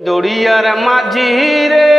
দড়িয়ার মাঝি রে।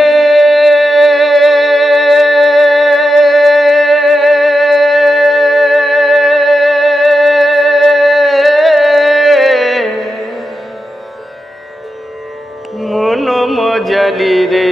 মন মজালি রে।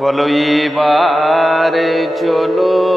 বলো এবারে চলো।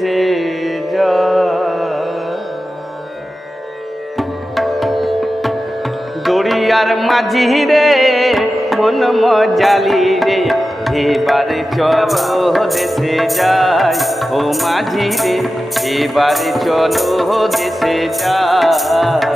দেশে যা মাঝি রে, মন মজালি রে, এবারে চলো দেশে যাই। ও মাঝি রে, এবারে চলো দেশে যাই।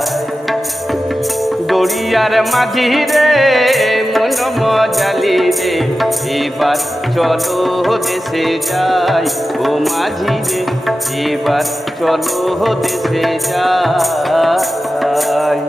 দড়িয়ার মাঝি রে মজালি রে এবার চলো দেশে যাই। ও মাঝি রে এবার চলো দেশে যাই।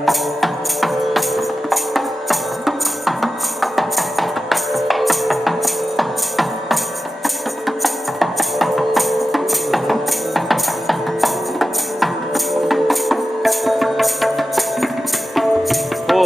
ও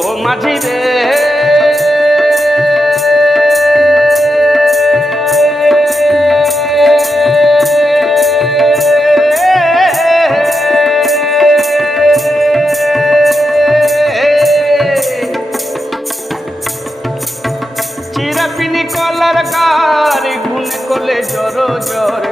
কলার কার, গুণ করলে জর জর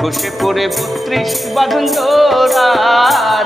বসে পড়ে বত্রিশ বাঁধন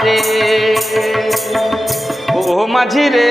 রে ও মাঝি রে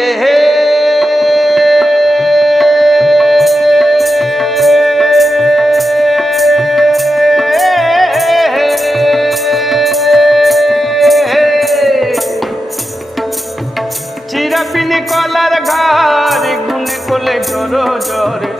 কলার ঘর গুনে কোলে জোর জোরে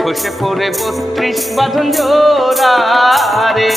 খসে পড়ে বত্রিশ বাঁধন জোরারে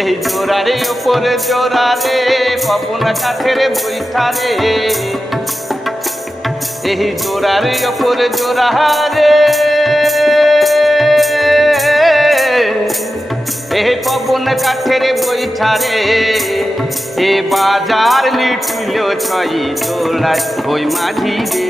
এই জোরারে ওপরে জোরারে পবন কাঠের বৈঠারে। এই জোরারে ওপরে জোরারে এ পবন কাঠের বৈঠারে। এ বাজার লিটুল ছয় দোলায় ওই মাঝি রে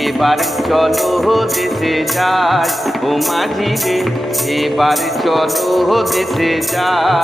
এবার চলো দেশে যায় ও মাঝি রে এবার চলো দেশে যায়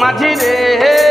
মাঝি রে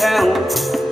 দেও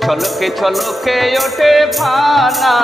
ছলকে ছলকে ওঠে ফানা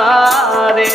রে।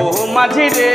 ও মাঝি রে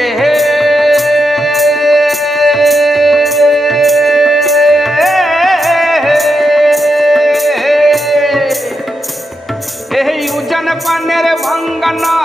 ভাঙ্গানা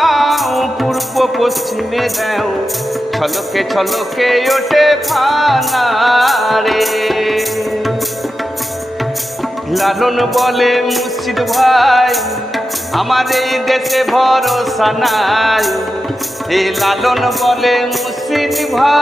পূর্ব পশ্চিমে দেও ছলকে ছলকে ওঠে ফানা লালন বলে মুর্শিদ ভাই, আমার এই দেশে ভরসা নাই। এ লালন বলে মুর্শিদ ভাই,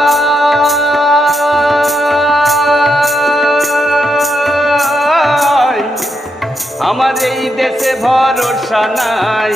আমার এই দেশে ভরসা নাই।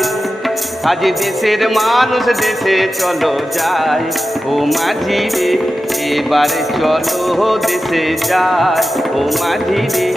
আজ দেশের মানুষ দেশে চলো যায় ও মাঝি রে, এবারে চলো দেশে যায় ও মাঝি রে,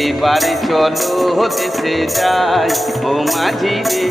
এবারে চলো দেশে যায় ও মাঝি রে,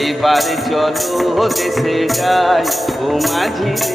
এবারে চলো দেশে যায় ও মাঝি রে,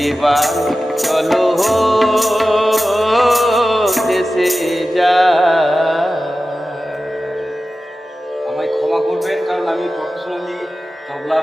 এবার চলো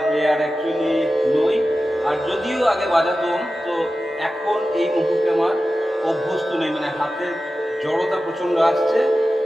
প্লেয়ার অ্যাকচুয়ালি নই আর যদিও আগে বাজাতাম তো এখন এই মুহূর্তে আমার অভ্যস্ত নেই মানে হাতের জড়তা প্রচণ্ড আসছে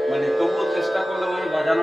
মানে তবুও চেষ্টা করলাম আমি বাজানো